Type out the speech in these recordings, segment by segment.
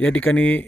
या ठिकाणी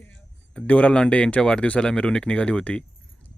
देवराव लांडे यांच्या वाढदिवसाला मिरवणूक निघाली होती.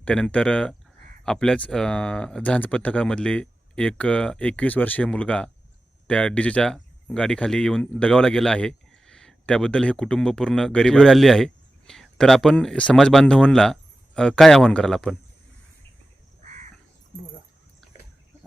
त्यानंतर आपल्याच झांज पथकामधले एक एकवीस वर्षीय मुलगा त्या डी जेच्या गाडीखाली येऊन दगावला गेला आहे. त्याबद्दल हे कुटुंब पूर्ण गरीब आली आहे. तर आपण समाज बांधवांना काय आवाहन कराल आपण?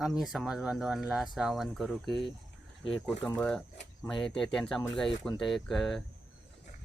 आम्ही समाज बांधवांना असं आवाहन करू की हे कुटुंब म्हणजे ते त्यांचा मुलगा एकुलता एक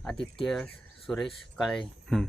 आदित्य सुरेश काळे हं.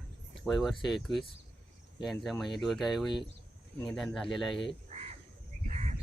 वय वर्ष एकवीस. यांचं म्हणजे दुर्दैवी निधन झालेलं आहे.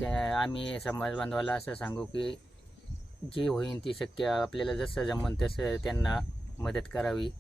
त्या आम्ही समाज बांधवाला असं सांगू की जी होईन ती शक्य आपल्याला जसं जमन तसं त्यांना मदत करावी.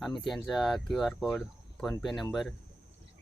आम्ही त्यांचा Q R code PhonePe number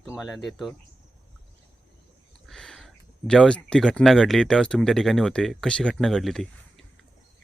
तुम्हाला देतो. ज्यावेळेस ती घटना घडली त्यावेळेस तुम्ही त्या ठिकाणी होते. कशी घटना घडली ती?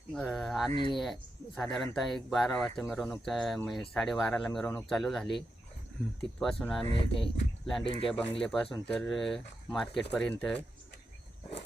आम्ही साधारणतः एक बारा वाजता मिरवणूक चा- म्हणजे साडेबाराला मिरवणूक चालू झाली. तिथपासून आम्ही ते लँडिंगच्या बंगल्यापासून तर मार्केटपर्यंत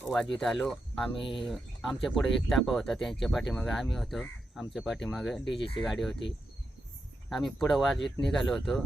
वाजवीत आलो. आम्ही आमच्या पुढे एक तापा होता त्यांच्या पाठीमागं आम्ही होतो. आमच्या पाठीमागं डी जेची गाडी होती. आम्ही पुढं वाजवीत निघालो होतो.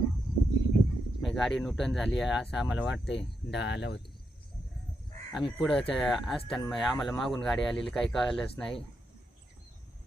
मी गाडी नुटन झाली असं आम्हाला वाटतंय दहाला होती. आम्ही पुढं त्या असताना मग आम्हाला मागून गाडी आलेली काही कळालंच नाही.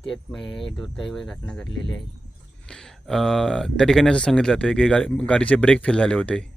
तेच मी दुर्दैवी घटना घडलेली आहे. अ, त्या ठिकाणी असं सांगितलं जातं की गाडी गाडीचे ब्रेक फेल झाले होते.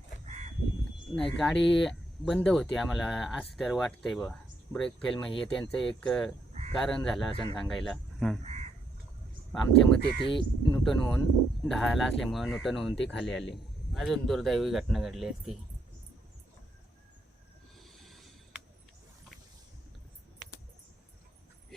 नाही गाडी बंद होती आम्हाला असं तर वाटतंय बा. ब्रेक फेल म्हणजे त्यांचं एक अ, कारण झालं असं सांगायला. हं. आमच्या मते ती नुटन होऊन ढाळाला असल्यामुळं नुटन होऊन ती खाली आली. अजून दुर्दैवी घटना घडली असती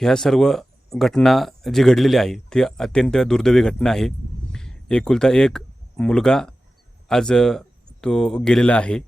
ह्या सर्व घटना जी घडलेली आहे ती अत्यंत दुर्दैवी घटना आहे. एकुलता एक मुलगा आज तो गेलेला आहे.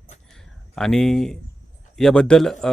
आणि याबद्दल अ,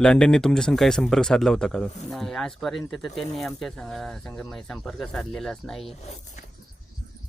लांडेंनी तुमच्या काही संपर्क साधला होता का? नाही आजपर्यंत तर त्यांनी आमच्या संघ संग म्हणजे संपर्क साधलेलाच नाही.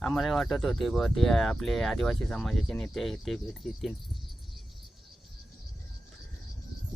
आम्हाला वाटत होते ब ते आपले आदिवासी समाजाचे नेते आहेत ते भेटतील.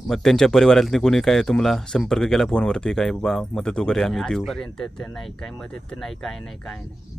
मग त्यांच्या परिवारातली कोणी काय तुम्हाला संपर्क केला फोनवरती? काय बाबा मदत वगैरे आम्ही देऊ? आजपर्यंत तर नाही. काही मदत तर नाही काय नाही काय नाही.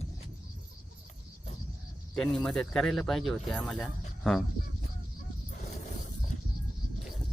त्यांनी मदत करायला पाहिजे होती आम्हाला. हां.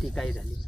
ती काही झाली? नाही.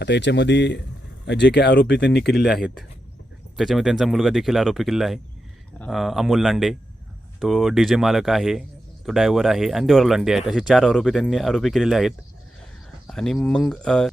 आता याच्यामध्ये जे काही आरोपी त्यांनी केलेले आहेत त्याच्यामध्ये त्यांचा मुलगा देखील आरोपी केलेला आहे. अ, अमोल लांडे. तो डी जे मालक आहे. तो ड्रायव्हर आहे आणि देवराव लांडे आहेत. असे चार आरोपी त्यांनी आरोपी केलेले आहेत. आणि मग अ,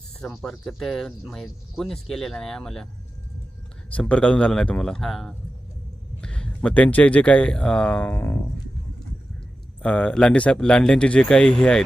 संपर्क तर म्हणजे कोणीच केलेला नाही आम्हाला. संपर्क अजून झाला नाही तुम्हाला? हां. मग त्यांचे जे अ, अ, लांडे साहेब लांडेंचे जे काही हे आहेत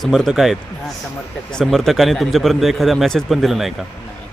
समर्थक आहेत हां समर्थक. समर्थकाने तुमच्यापर्यंत एखादा मेसेज पण दिला नाही का नाही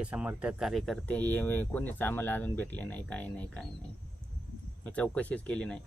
त्यांचे समर्थक कार्यकर्ते हे कोणीच आम्हाला अजून भेटले नाही काय नाही काय नाही. मी चौकशीच केली नाही.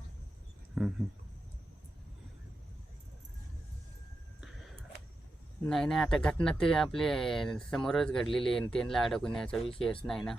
नाही नाही आता घटना ते आपले समोरच घडलेली आहे त्यांना अडकवण्याचा विषयच नाही ना.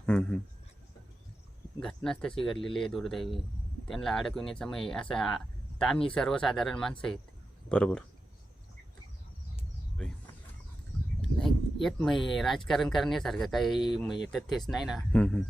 घटनाच तशी घडलेली आहे दुर्दैवी. त्यांना अडकवण्याचा मग असं आता आम्ही सर्वसाधारण माणसं आहेत. बरोबर नाही येत मग राजकारण करण्यासारखं काही म्हणजे तथ्यच नाही ना. हम्म, हम्म.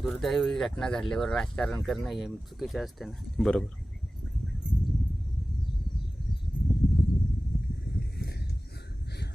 दुर्दैवी घटना घडल्यावर राजकारण करणं हे चुकीचं असतं ना. बरोबर.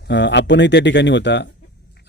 अ, आपणही त्या ठिकाणी होता.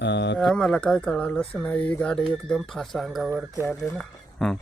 अ, आम्हाला काय कळालंच नाही. ही गाडी एकदम फासा अंगावरती आली ना. हां.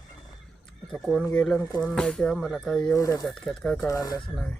आता कोण गेलं आणि कोण नाही ते आम्हाला काही एवढ्या झटक्यात काय कळालंच नाही.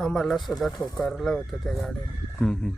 आम्हाला सुद्धा ठोकारलं होतं त्या गाडीने. हम्म, हम्म.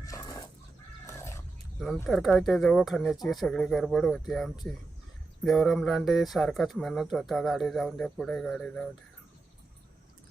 नंतर काय ते दवाखान्याची सगळी गडबड होती आमची. देवराम लांडे सारखाच म्हणत होता गाडी जाऊन द्या पुढे गाडी जाऊ द्या.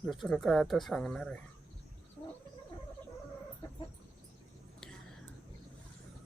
दुसरं काय आता सांगणार आहे.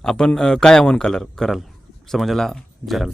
आपण अ, काय आव्हान कराल कराल? समाजाला कराल?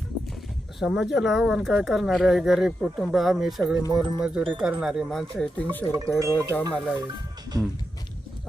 समाजाला आव्हान काय करणार आहे? गरीब कुटुंब आम्ही सगळी मोलमजुरी करणारी माणसं आहे. तीनशे रुपये रोज आम्हाला आहे.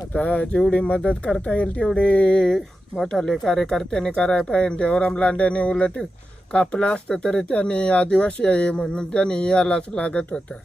आता जेवढी मदत करता येईल तेवढी मोठाले कार्यकर्त्यांनी करायला पाहिजे. देवराम लांड्याने उलट कापलं असतं तरी त्यांनी आदिवासी आहे म्हणून त्यांनी यायलाच लागत होतं.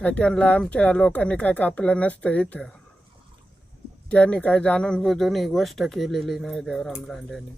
काय त्यांना आमच्या लोकांनी काय कापलं नसतं इथं. त्यांनी काय जाणून बुजून ही गोष्ट केलेली नाही देवराम लांड्याने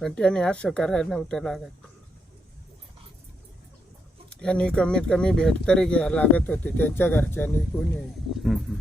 पण त्यांनी असं करायला नव्हतं लागत. त्यांनी कमीत कमी भेट तरी घ्यायला लागत होती. त्यांच्या घरच्यांनी कोणी हम्म, हम्म.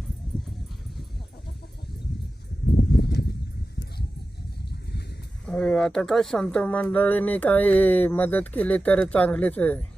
अहो, आता काय संत मंडळींनी काही मदत केली तर चांगलीच आहे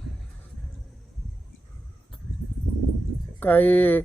काही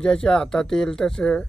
ज्याच्या हातात येईल तसं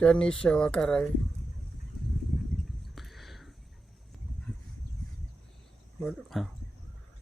त्यांनी सेवा करावी बोल.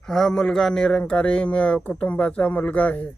हां मुलगा निरंकारी कुटुंबाचा मुलगा आहे.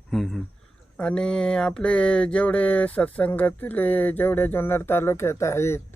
आणि आपले जेवढे सत्संगातले जेवढे जुन्नर तालुक्यात आहेत.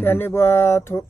त्यांनी बा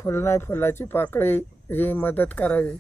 फुल नाही फुलाची पाकळी ही मदत करावी.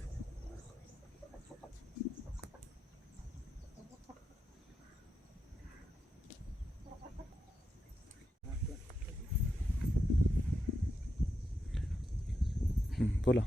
बोला.